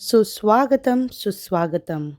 सुस्वागतम सुस्वागतम.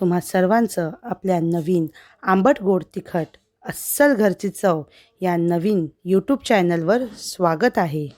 तुम्हा सर्वांचं आपल्या नवीन आंबट गोड तिखट अस्सल घरची चव या नवीन यूट्यूब चॅनलवर स्वागत आहे.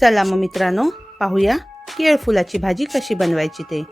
चला मग मित्रांनो पाहूया केळफुलाची भाजी कशी बनवायची ते.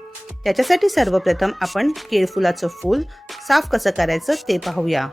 त्याच्यासाठी सर्वप्रथम आपण केळफुलाचं फूल साफ कसं करायचं ते पाहूया.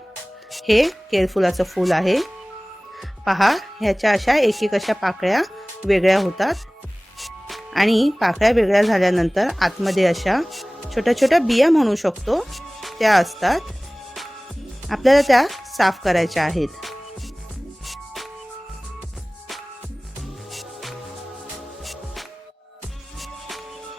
हे केळफुलाचं फूल आहे. पहा ह्याच्या अशा एक एक अशा पाकळ्या वेगळ्या होतात. आणि पाकळ्या वेगळ्या झाल्यानंतर आतमध्ये अशा छोट्या छोट्या बिया म्हणू शकतो त्या असतात. आपल्याला त्या साफ करायच्या आहेत.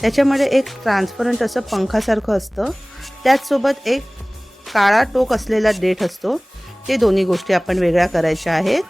त्याच्यामध्ये एक ट्रान्सपरंट असं पंखासारखं असतं. त्याचसोबत एक काळा टोक असलेला देठ असतो. ते दोन्ही गोष्टी आपण वेगळ्या करायच्या आहेत.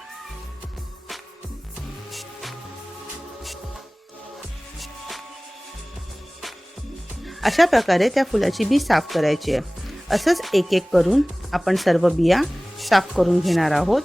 अशा प्रकारे त्या फुलाची बी साफ करायची आहे. असंच एक एक करून आपण सर्व बिया साफ करून घेणार आहोत.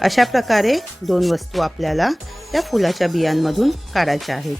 अशा प्रकारे दोन वस्तू आपल्याला त्या फुलाच्या बियांमधून काढायच्या आहेत.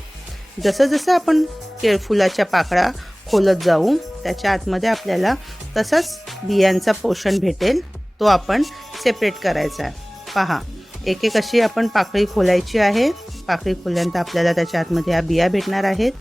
जसं जसं आपण केळफुलाच्या पाकळा खोलत जाऊ त्याच्या आतमध्ये आपल्याला तसंच बियांचा पोषण भेटेल तो आपण सेपरेट करायचा आहे. पहा एक एक अशी आपण पाकळी खोलायची आहे. पाकळी खोलल्यानंतर आपल्याला त्याच्या आतमध्ये ह्या बिया भेटणार आहेत.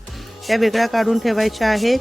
त्या वेगळ्या काढून ठेवायच्या आहेत.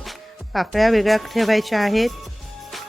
पाकळ्या वेगळ्या ठेवायच्या आहेत.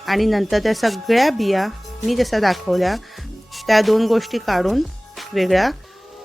आणि नंतर त्या सगळ्या बिया मी जसा दाखवल्या त्या दोन गोष्टी काढून वेगळ्या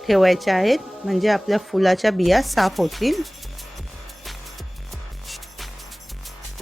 ठेवायच्या आहेत. म्हणजे आपल्या फुलाच्या बिया साफ होतील.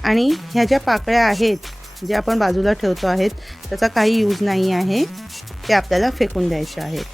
आणि ह्या ज्या पाकळ्या आहेत ज्या आपण बाजूला ठेवतो आहेत त्याचा काही यूज नाही आहे. ते आपल्याला फेकून द्यायचे आहेत.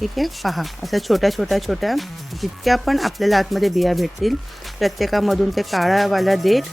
ठीक आहे? पहा असं छोट्या छोट्या छोट्या जितक्या पण आपल्याला आतमध्ये बिया भेटतील प्रत्येकामधून ते काळावाला देठ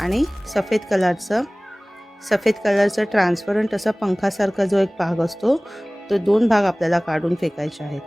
आणि सफेद कलरचं सफेद कलरचं ट्रान्सपरंट असा पंखासारखा जो एक भाग असतो तो दोन भाग आपल्याला काढून फेकायचे आहेत.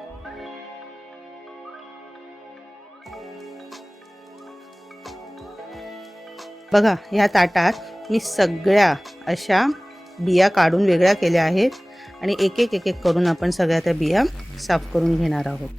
बघा ह्या ताटात मी सगळ्या अशा बिया काढून वेगळ्या केल्या आहेत आणि एक एक एक एक करून आपण सगळ्या त्या बिया साफ करून घेणार आहोत.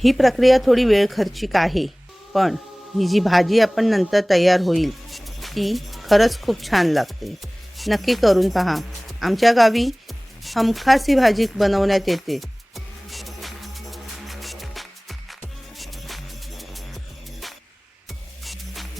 ही प्रक्रिया थोडी वेळ खर्चिक आहे पण ही जी भाजी आपण नंतर तयार होईल ती खरंच खूप छान लागते. नक्की करून पहा. आमच्या गावी हमखासी भाजी बनवण्यात येते.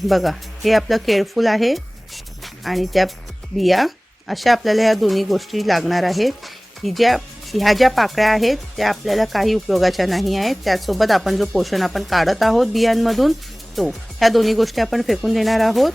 बघा हे आपलं केळफूल आहे आणि त्या बिया अशा आपल्याला ह्या दोन्ही गोष्टी लागणार आहेत. ही ज्या ह्या ज्या पाकळ्या आहेत त्या आपल्याला काही उपयोगाच्या नाही आहेत. त्यासोबत आपण जो पोषण आपण काढत आहोत बियांमधून तो ह्या दोन्ही गोष्टी आपण फेकून देणार आहोत.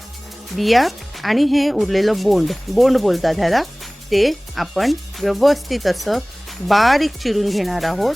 बिया आणि हे उरलेलं बोंड बोंड बोलतात ह्याला. ते आपण व्यवस्थित असं बारीक चिरून घेणार आहोत.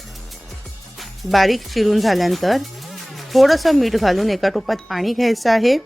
बारीक चिरून झाल्यानंतर थोडंसं मीठ घालून एका टोपात पाणी घ्यायचं आहे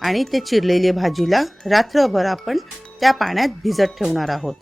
आणि ते चिरलेले भाजीला रात्रभर आपण त्या पाण्यात भिजत ठेवणार आहोत.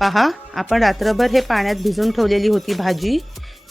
पहा आपण रात्रभर हे पाण्यात भिजून ठेवलेली होती भाजी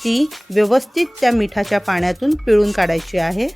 ती व्यवस्थित त्या मिठाच्या पाण्यातून पिळून काढायची आहे.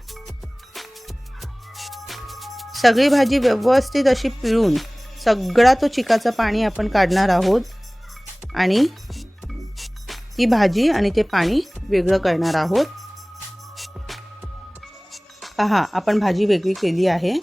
सगळी भाजी व्यवस्थित अशी पिळून सगळा तो चिकाचं पाणी आपण काढणार आहोत. आणि ती भाजी आणि ते पाणी वेगळं करणार आहोत. पहा आपण भाजी वेगळी केली आहे.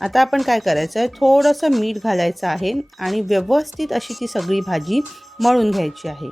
आता आपण काय करायचं आहे थोडंसं मीठ घालायचं आहे आणि व्यवस्थित अशी ती सगळी भाजी मळून घ्यायची आहे.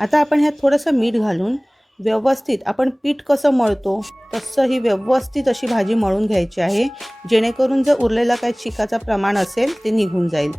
आता आपण ह्यात थोडंसं मीठ घालून व्यवस्थित आपण पीठ कसं मळतो तसं ही व्यवस्थित अशी भाजी मळून घ्यायची आहे. जेणेकरून जर उरलेला काही चिकाचं प्रमाण असेल ते निघून जाईल.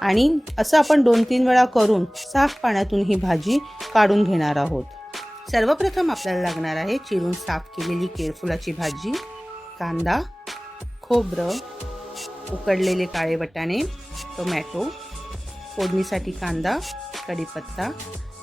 आणि असं आपण दोन तीन वेळा करून साफ पाण्यातून ही भाजी काढून घेणार आहोत. सर्वप्रथम आपल्याला लागणार आहे चिरून साफ केलेली केळफुलाची भाजी कांदा खोबरं उकडलेले काळे वटाणे टोमॅटो फोडणीसाठी कांदा कढीपत्ता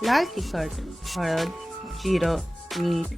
लाल तिखट हळद जिरं मीठ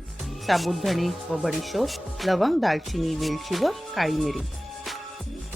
साबुत धणे व बडीशोप लवंग दालचिनी वेलची व काळी मिरी.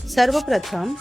सर्वप्रथम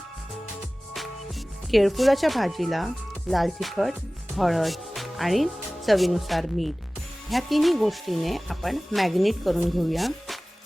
केळफुलाच्या भाजीला लाल तिखट हळद आणि चवीनुसार मीठ. ह्या तिन्ही गोष्टीने आपण मॅग्नेट करून घेऊया.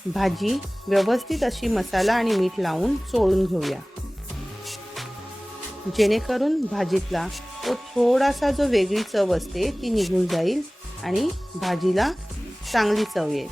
भाजी व्यवस्थित अशी मसाला आणि मीठ लावून चोळून घेऊया. जेणेकरून भाजीतला तो थोडासा जो वेगळी चव असते ती निघून जाईल. आणि भाजीला चांगली चव येईल.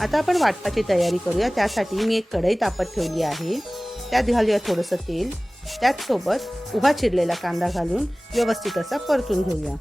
आता आपण वाटपाची तयारी करूया. त्यासाठी मी एक कढई तापत ठेवली आहे. त्यात घालूया थोडंसं तेल. त्याचसोबत उभा चिरलेला कांदा घालून व्यवस्थित असा परतून घेऊया.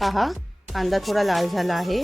पहा कांदा थोडा लाल झाला आहे.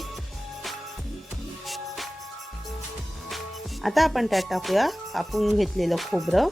आता आपण त्यात टाकूया कापून घेतलेलं खोबरं.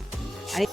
आणि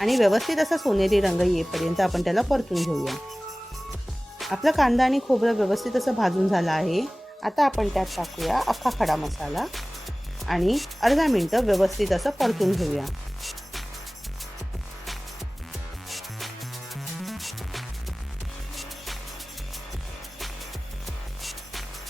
आणि व्यवस्थित असा सोनेरी रंग येईपर्यंत आपण त्याला परतून घेऊया. आपला कांदा आणि खोबरं व्यवस्थित असं भाजून झालं आहे. आता आपण त्यात टाकूया अख्खा खडा मसाला. आणि अर्धा मिनटं व्यवस्थित असं परतून घेऊया.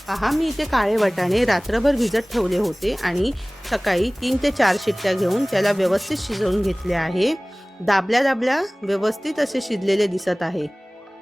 पहा मी इथे काळे वाटाणे रात्रभर भिजत ठेवले होते आणि सकाळी तीन ते चार शिट्ट्या घेऊन त्याला व्यवस्थित शिजवून घेतले आहे. दाबल्या दाबल्या व्यवस्थित असे शिजलेले दिसत आहे.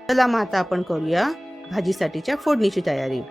चला मग आता आपण करूया भाजीसाठीच्या फोडणीची तयारी.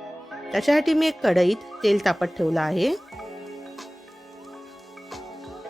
त्याच्यासाठी मी एक कढईत तेल तापत ठेवलं आहे.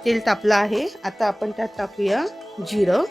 तेल तापलं आहे. आता आपण त्यात टाकूया जिरं.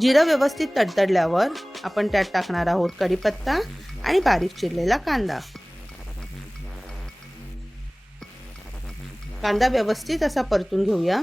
जिरं व्यवस्थित तडतडल्यावर आपण त्यात टाकणार आहोत कढीपत्ता. आणि बारीक चिरलेला कांदा. कांदा व्यवस्थित असा परतून घेऊया.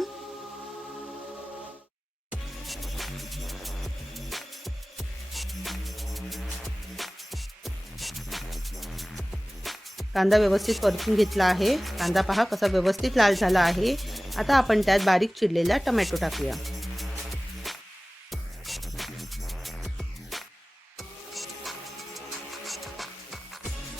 कांदा व्यवस्थित परतून घेतला आहे. कांदा पहा कसा व्यवस्थित लाल झाला आहे. आता आपण त्यात बारीक चिरलेला टमॅटो टाकूया.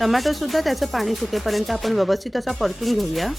टमॅटोसुद्धा त्याचं पाणी सुटेपर्यंत आपण व्यवस्थित असा परतून घेऊया.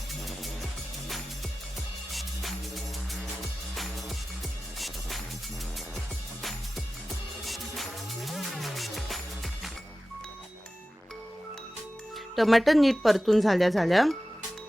टमाटर नीट परतून झाल्या झाल्या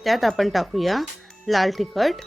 त्यात आपण टाकूया लाल तिखट.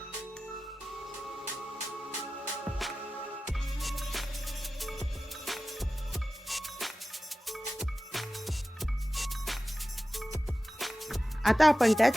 आता आपण त्यात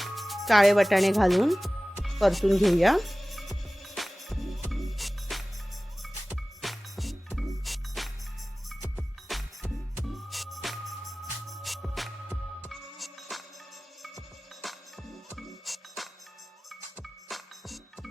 काळे वाटाणे घालून परतून घेऊया.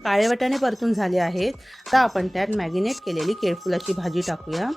काळे वाटाणे परतून झाले आहेत. आता आपण त्यात मॅगिनेट केलेली केळफुलाची भाजी टाकूया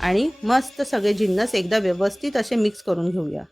आणि मस्त सगळे जिन्नस एकदा व्यवस्थित असे मिक्स करून घेऊया.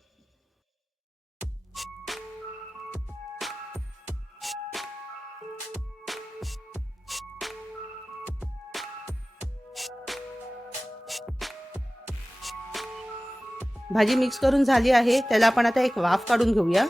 भाजी मिक्स करून झाली आहे. त्याला आपण आता एक वाफ काढून घेऊया.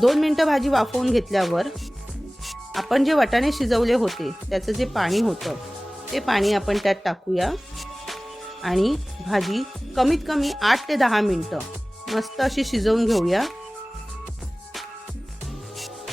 दोन मिनटं भाजी वाफवून घेतल्यावर आपण जे वाटाणे शिजवले होते त्याचं जे पाणी होतं ते पाणी आपण त्यात टाकूया. आणि भाजी कमीत कमी आठ ते दहा मिनटं मस्त अशी शिजवून घेऊया.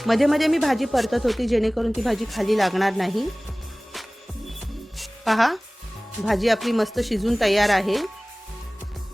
मध्ये मध्ये मी भाजी परतत होती जेणेकरून ती भाजी खाली लागणार नाही. पहा भाजी आपली मस्त शिजून तयार आहे.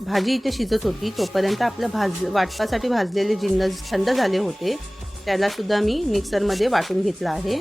भाजी इथे शिजत होती तोपर्यंत आपलं भाज वाटपासाठी भाजलेले जिन्नस थंड झाले होते. त्याला सुद्धा मी मिक्सरमध्ये वाटून घेतला आहे.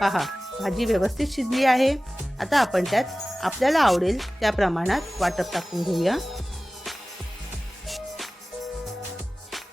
पहा भाजी व्यवस्थित शिजली आहे. आता आपण त्यात आपल्याला आवडेल त्या प्रमाणात वाटप टाकून घेऊया.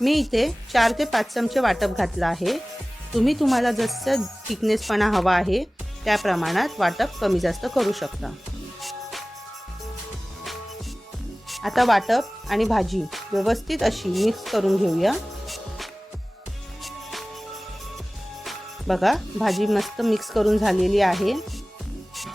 मी इथे चार ते पाच चमचे वाटप घातलं आहे. तुम्ही तुम्हाला जसं थिकनेसपणा हवा आहे त्या प्रमाणात वाटप कमी जास्त करू शकता. आता वाटप आणि भाजी व्यवस्थित अशी मिक्स करून घेऊया. बघा भाजी मस्त मिक्स करून झालेली आहे.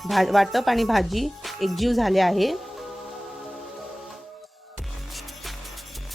भा वाटप आणि भाजी एकजीव झाले आहे.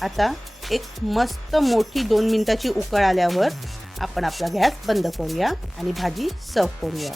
आता एक मस्त मोठी दोन मिनिटाची उकळ आल्यावर आपण आपला गॅस बंद करूया आणि भाजी सर्व करूया.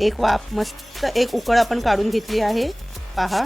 एक वाफ मस्त एक उकळ आपण काढून घेतली आहे. पहा.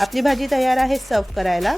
आपली भाजी तयार आहे सर्व करायला.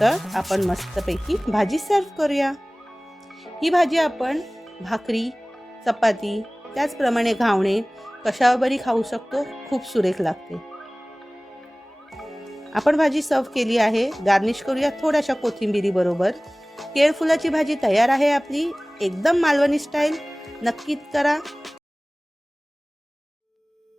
तर आपण मस्तपैकी भाजी सर्व करूया. ही भाजी आपण भाकरी चपाती त्याचप्रमाणे घावणे कशावरही खाऊ शकतो खूप सुरेख लागते. आपण भाजी सर्व केली आहे गार्निश करूया थोड्याशा कोथिंबिरीबरोबर केळफुलाची भाजी तयार आहे आपली एकदम मालवणी स्टाईल नक्कीच करा.